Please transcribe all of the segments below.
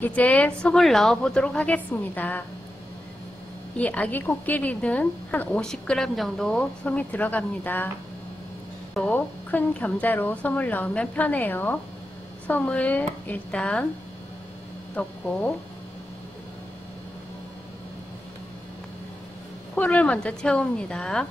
이제 솜을 넣어 보도록 하겠습니다. 이 아기 코끼리는 한 50g 정도 솜이 들어갑니다. 또 큰 겸자로 솜을 넣으면 편해요. 솜을 일단 넣고 코를 먼저 채웁니다.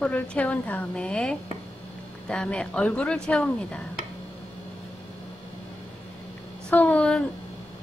코를 채운 다음에 그 다음에 얼굴을 채웁니다. 솜은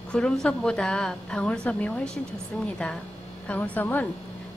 구름솜보다 방울솜이 훨씬 좋습니다. 방울솜은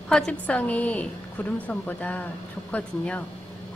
퍼집성이 구름솜보다 좋거든요.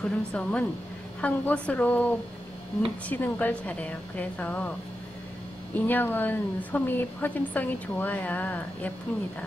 구름솜은 한 곳으로 뭉치는 걸 잘해요. 그래서 인형은 솜이 퍼짐성이 좋아야 예쁩니다.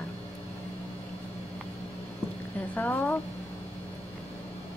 그래서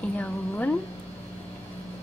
인형은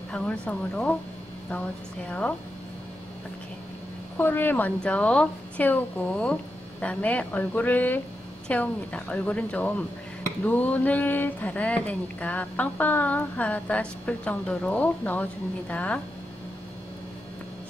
방울솜으로 넣어주세요. 이렇게 코를 먼저 채우고 그 다음에 얼굴을 채웁니다. 얼굴은 좀 눈을 달아야 되니까 빵빵하다 싶을 정도로 넣어줍니다.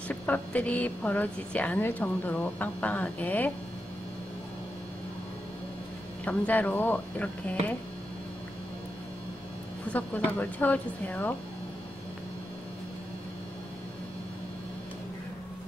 실밥들이 벌어지지 않을 정도로 빵빵하게 겸자로 이렇게 구석구석을 채워주세요.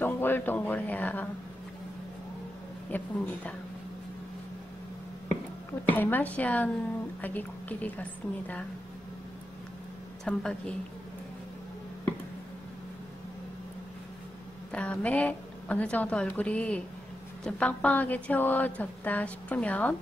동글동글해야 예쁩니다. 또 달마시안 아기 코끼리 같습니다. 점박이 다음에 어느 정도 얼굴이 좀 빵빵하게 채워졌다 싶으면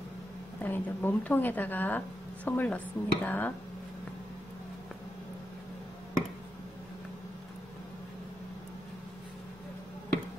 그다음에 이제 몸통에다가 솜을 넣습니다.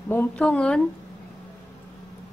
몸통은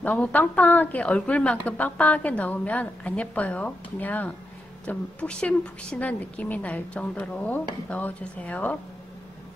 너무 빵빵하게 얼굴만큼 빵빵하게 넣으면 안 예뻐요. 그냥 좀 푹신푹신한 느낌이 날 정도로 넣어주세요.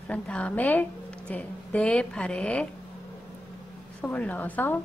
그런 다음에 이제 내 발에 솜을 넣어서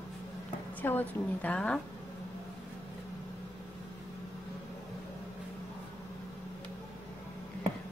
채워줍니다.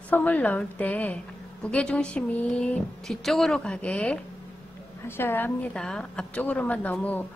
솜을 넣을 때 무게중심이 뒤쪽으로 가게 하셔야 합니다. 앞쪽으로만 너무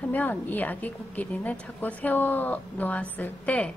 하면 이 아기 코끼리는 자꾸 세워 놓았을 때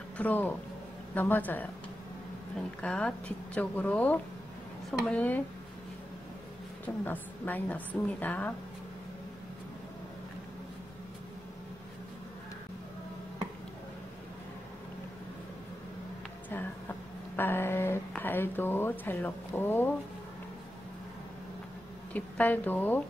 앞으로 넘어져요. 그러니까 뒤쪽으로 솜을 좀 넣, 많이 넣습니다. 자, 앞발, 발도 잘 넣고 뒷발도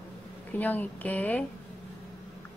균형 있게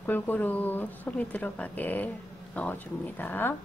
골고루 솜이 들어가게 넣어줍니다.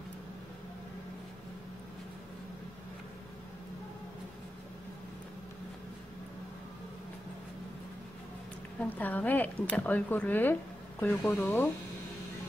그런 다음에 이제 얼굴을 골고루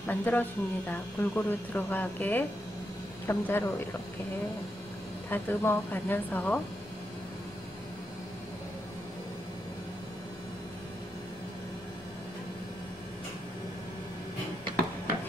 만들어줍니다. 골고루 들어가게 겸자로 이렇게 다듬어 가면서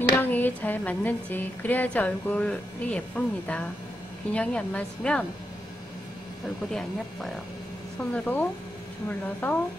균형이 잘 맞는지 그래야지 얼굴이 예쁩니다. 균형이 안 맞으면 얼굴이 안 예뻐요. 손으로 주물러서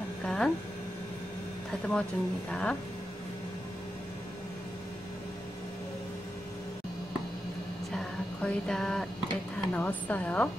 약간 다듬어 줍니다. 자, 거의 다 이제 다 넣었어요.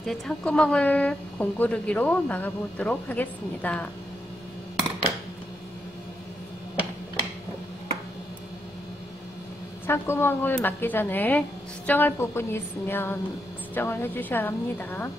이제 창구멍을 공구르기로 막아보도록 하겠습니다. 창구멍을 막기 전에 수정할 부분이 있으면 수정을 해주셔야 합니다.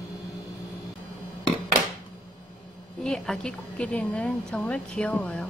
이 아기 코끼리는 정말 귀여워요.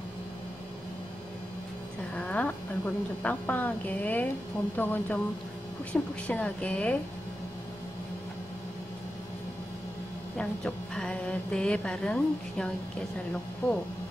자, 얼굴은 좀 빵빵하게, 몸통은 좀 푹신푹신하게, 양쪽 발, 네 발은 균형 있게 잘 넣고,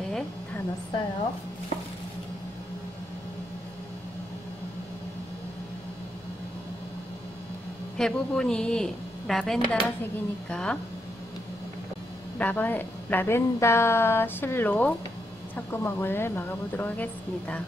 이제 다 넣었어요. 배 부분이 라벤더 색이니까 라바, 라벤더 실로 창구멍을 막아보도록 하겠습니다. 자,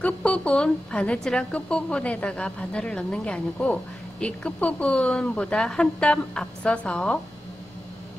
끝부분 바느질한 끝부분에다가 바늘을 넣는 게 아니고 이 끝부분보다 한 땀 앞서서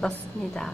넣습니다.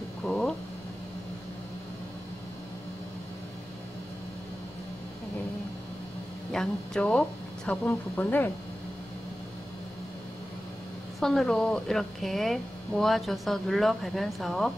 넣고 네, 양쪽 접은 부분을 손으로 이렇게 모아줘서 눌러가면서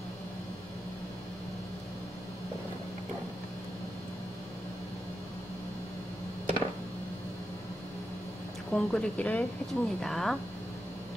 공그리기를 해줍니다.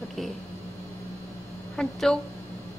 여기 한쪽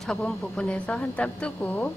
접은 부분에서 한 땀 뜨고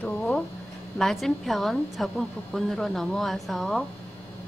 또 맞은편 접은 부분으로 넘어와서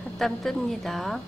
한 땀 뜹니다.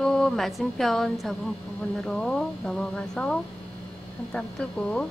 또 맞은편 접은 부분으로 넘어가서 한 땀 뜨고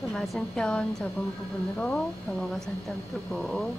또 맞은편 접은 부분으로 넘어가서 한 땀 뜨고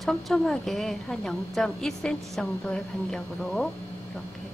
촘촘하게 한 0.2cm 정도의 간격으로 이렇게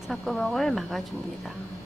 차구멍을 막아줍니다.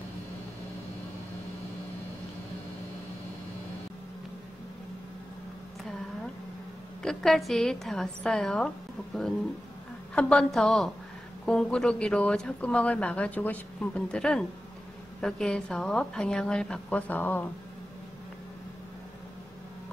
끝까지 다 왔어요. 부분 한 번 더 공구르기로 차구멍을 막아주고 싶은 분들은 여기에서 방향을 바꿔서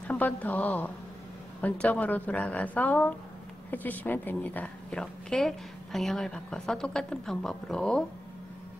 한 번 더 원점으로 돌아가서 해주시면 됩니다. 이렇게 방향을 바꿔서 똑같은 방법으로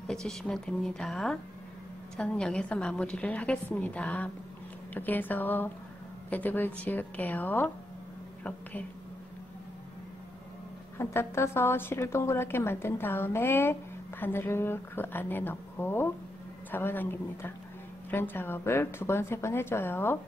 해주시면 됩니다. 저는 여기서 마무리를 하겠습니다. 여기에서 매듭을 지을게요. 이렇게 한 땀 떠서 실을 동그랗게 만든 다음에 바늘을 그 안에 넣고 잡아당깁니다. 이런 작업을 두 번, 세 번 해줘요.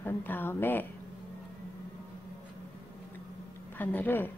그런 다음에 바늘을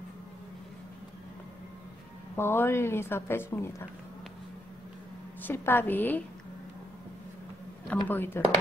멀리서 빼줍니다. 실밥이 안 보이도록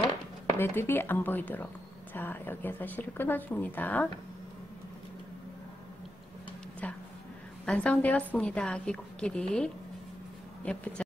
매듭이 안 보이도록 자 여기에서 실을 끊어줍니다. 자 완성되었습니다. 아기 코끼리 예쁘죠?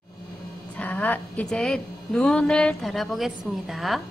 자 이제 눈을 달아보겠습니다.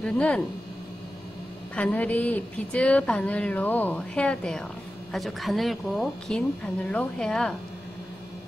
눈은 바늘이 비즈 바늘로 해야 돼요. 아주 가늘고 긴 바늘로 해야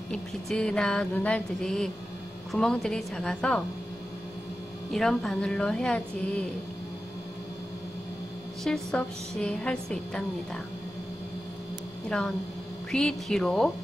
이 비즈나 눈알들이 구멍들이 작아서 이런 바늘로 해야지 실수 없이 할 수 있답니다. 이런 귀 뒤로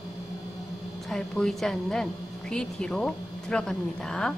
잘 보이지 않는 귀 뒤로 들어갑니다.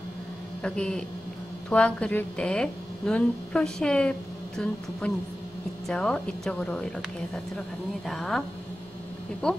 여기 도안 그릴 때 눈 표시해 둔 부분 있죠? 이쪽으로 이렇게 해서 들어갑니다. 그리고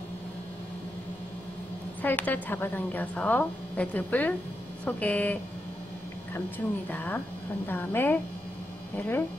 살짝 잡아당겨서 매듭을 속에 감춥니다. 그런 다음에 얘를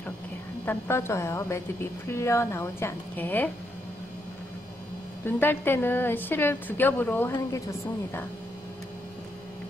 이렇게 한 땀 떠줘요. 매듭이 풀려 나오지 않게. 눈 달 때는 실을 두 겹으로 하는 게 좋습니다.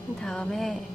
그 다음에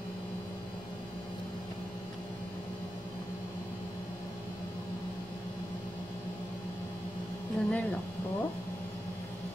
눈을 넣고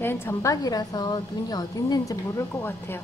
얘는 점박이라서 눈이 어디 있는지 모를 것 같아요.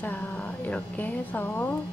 자 이렇게 해서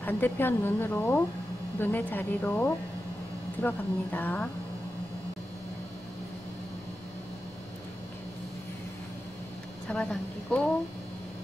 반대편 눈으로 눈의 자리로 들어갑니다. 잡아당기고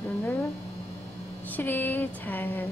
눈을 실이 잘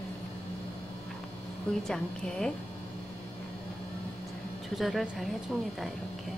보이지 않게 조절을 잘 해줍니다. 이렇게.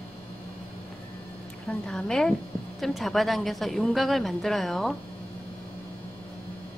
그런 다음에 좀 잡아당겨서 윤곽을 만들어요.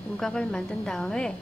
윤곽을 만든 다음에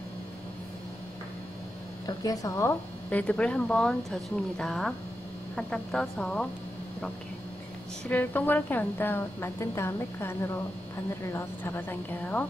여기에서 매듭을 한번 져줍니다. 한 땀 떠서 이렇게 실을 동그랗게 만든 다음에 그 안으로 바늘을 넣어서 잡아당겨요.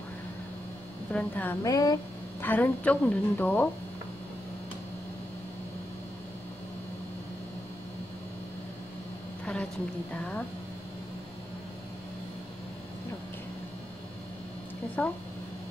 그런 다음에 다른 쪽 눈도 달아줍니다. 이렇게 해서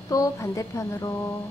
또 반대편으로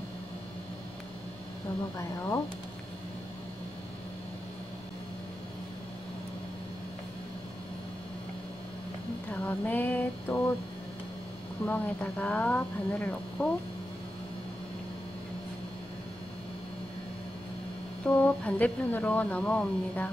넘어가요. 다음에 또 구멍에다가 바늘을 넣고 또 반대편으로 넘어옵니다.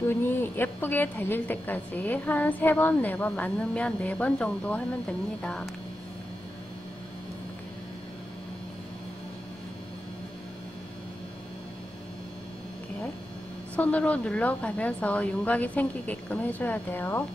눈이 예쁘게 달릴 때까지 한 세 번, 네 번 맞으면 네 번 정도 하면 됩니다. 이렇게 손으로 눌러가면서 윤곽이 생기게끔 해줘야 돼요.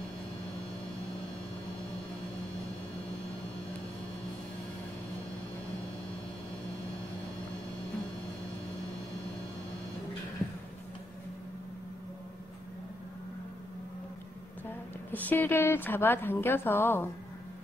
실을 잡아 당겨서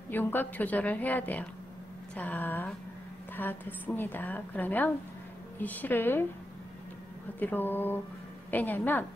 윤곽 조절을 해야 돼요. 자, 다 됐습니다. 그러면 이 실을 어디로 빼냐면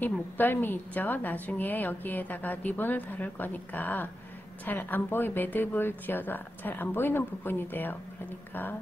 이 목덜미 있죠? 나중에 여기에다가 리본을 달을 거니까 잘 안 보이 매듭을 지어도 잘 안 보이는 부분이 돼요. 그러니까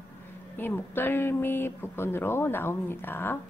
이 목덜미 부분으로 나옵니다.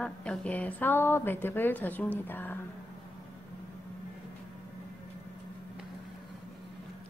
자, 여기에서 매듭을 져줍니다.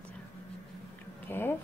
자, 이렇게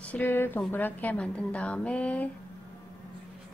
실을 동그랗게 만든 다음에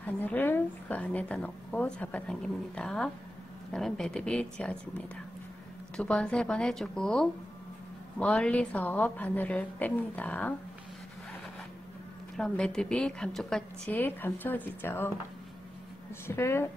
바늘을 그 안에다 넣고 잡아당깁니다. 그 다음에 매듭이 지어집니다. 두 번, 세 번 해주고 멀리서 바늘을 뺍니다. 그럼 매듭이 감쪽같이 감춰지죠. 실을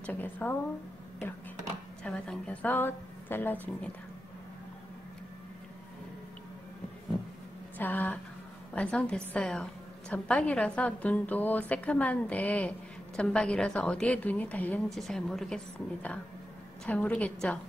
이쪽에서 이렇게 잡아당겨서 잘라줍니다. 자, 완성됐어요. 전박이라서 눈도 새카만데 전박이라서 어디에 눈이 달렸는지 잘 모르겠습니다. 잘 모르겠죠?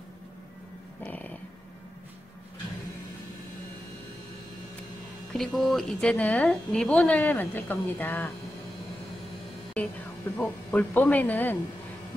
네. 그리고 이제는 리본을 만들 겁니다. 올 봄에는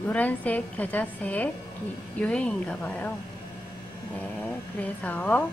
노란색, 겨자색이 유행인가 봐요. 네, 그래서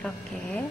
이렇게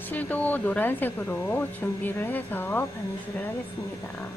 실도 노란색으로 준비를 해서 반수를 하겠습니다.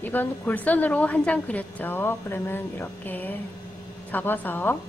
이건 골선으로 한 장 그렸죠. 그러면 이렇게 접어서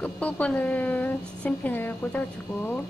끝부분을 시침핀을 꽂아주고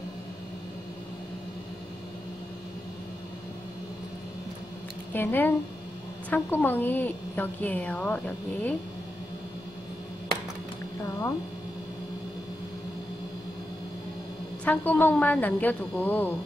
얘는 창구멍이 여기에요. 여기 그럼 창구멍만 남겨두고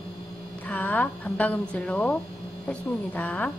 다 반박음질로 해줍니다.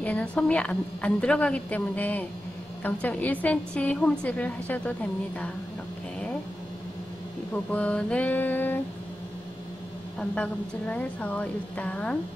얘는 솜이 안, 안 들어가기 때문에 0.1cm 홈질을 하셔도 됩니다. 이렇게 이 부분을 반박음질로 해서 일단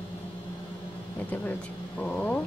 매듭을 짓고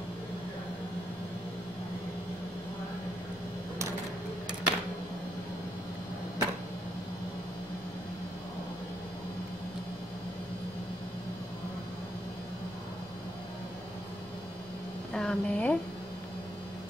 다음에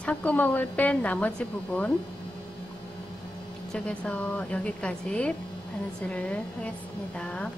창구멍을 뺀 나머지 부분 이쪽에서 여기까지 바느질을 하겠습니다.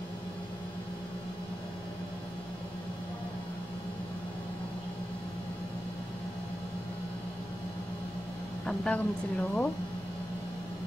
반박음질로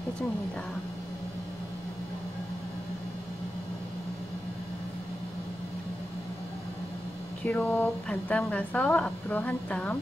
해줍니다. 뒤로 반땀 가서 앞으로 한 땀,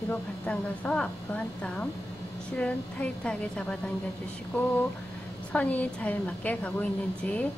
뒤로 반땀 가서 앞으로 한 땀, 실은 타이트하게 잡아당겨 주시고 선이 잘 맞게 가고 있는지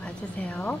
봐주세요.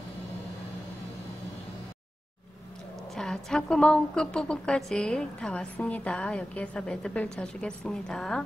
자, 창구멍 끝부분까지 다 왔습니다. 여기에서 매듭을 져주겠습니다.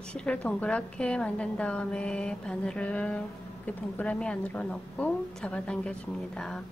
실을 동그랗게 만든 다음에 바늘을 그 동그라미 안으로 넣고 잡아당겨 줍니다.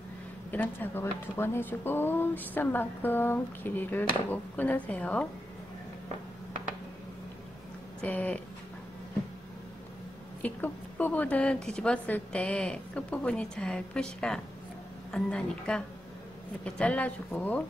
이런 작업을 두 번 해주고 시접만큼 길이를 두고 끊으세요. 이제 이 끝부분은 뒤집었을 때 끝부분이 잘 표시가 안 나니까 이렇게 잘라주고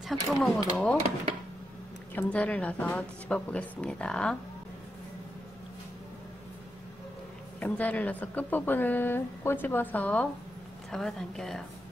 창구멍으로 겸자를 넣어서 뒤집어 보겠습니다. 염자를 넣어서 끝부분을 꼬집어서 잡아당겨요.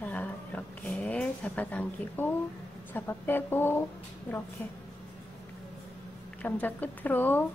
자, 이렇게 잡아당기고, 잡아 빼고, 이렇게 겸자 끝으로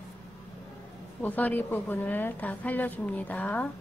모서리 부분을 다 살려줍니다.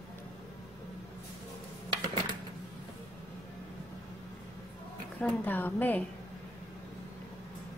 그런 다음에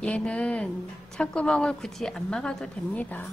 얘는 창구멍을 굳이 안 막아도 됩니다.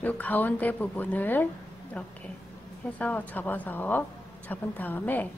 그리고 가운데 부분을 이렇게 해서 접어서 접은 다음에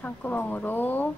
창구멍으로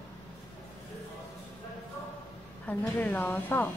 바늘을 넣어서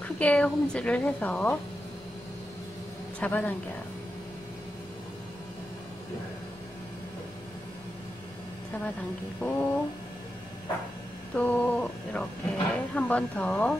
크게 홈질을 해서 잡아당겨요. 잡아당기고 또 이렇게 한 번 더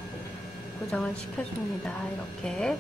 고정을 시켜줍니다. 이렇게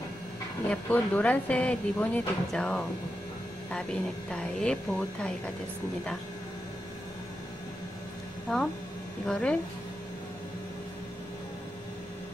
예쁜 노란색 리본이 됐죠. 나비 넥타이, 보호타이가 됐습니다. 그럼 이거를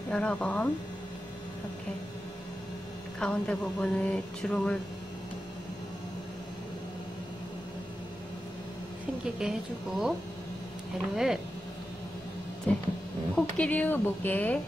여러 번 이렇게 가운데 부분에 주름을 생기게 해주고 얘를 이제 코끼리 목에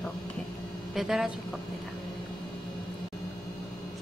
이렇게 매달아 줄 겁니다.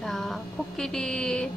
자, 코끼리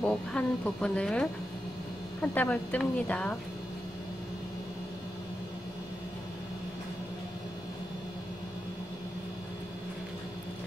목 한 부분을 한 땀을 뜹니다.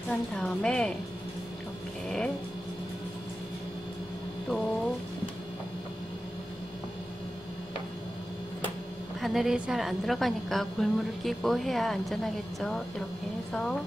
그런 다음에 이렇게 또 바늘이 잘 안 들어가니까 골무를 끼고 해야 안전하겠죠? 이렇게 해서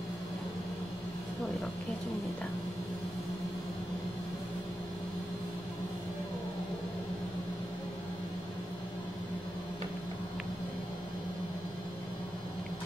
또 이렇게 해줍니다.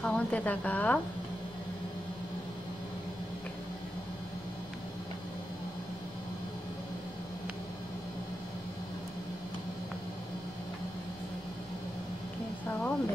가운데다가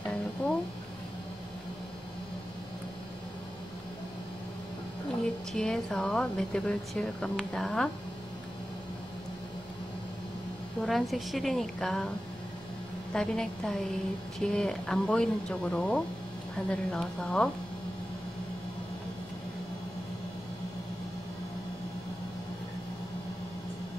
해서 매달고 이 뒤에서 매듭을 지을 겁니다. 노란색 실이니까 나비 넥타이 뒤에 안 보이는 쪽으로 바늘을 넣어서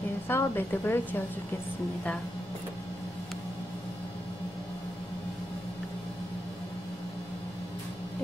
그래서 매듭을 지어 주겠습니다.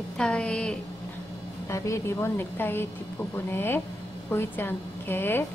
넥타이 나비 리본 넥타이 뒷부분에 보이지 않게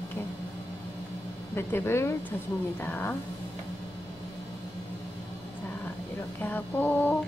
이렇게 매듭을 져줍니다. 자 이렇게 하고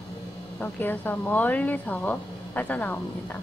여기에서 멀리서 빠져나옵니다.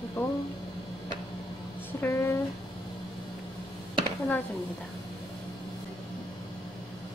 그리고 실을 끊어줍니다.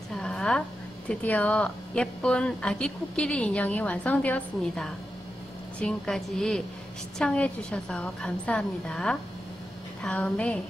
자, 드디어 예쁜 아기 코끼리 인형이 완성되었습니다. 지금까지 시청해주셔서 감사합니다. 다음에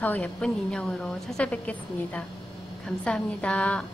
더 예쁜 인형으로 찾아뵙겠습니다. 감사합니다.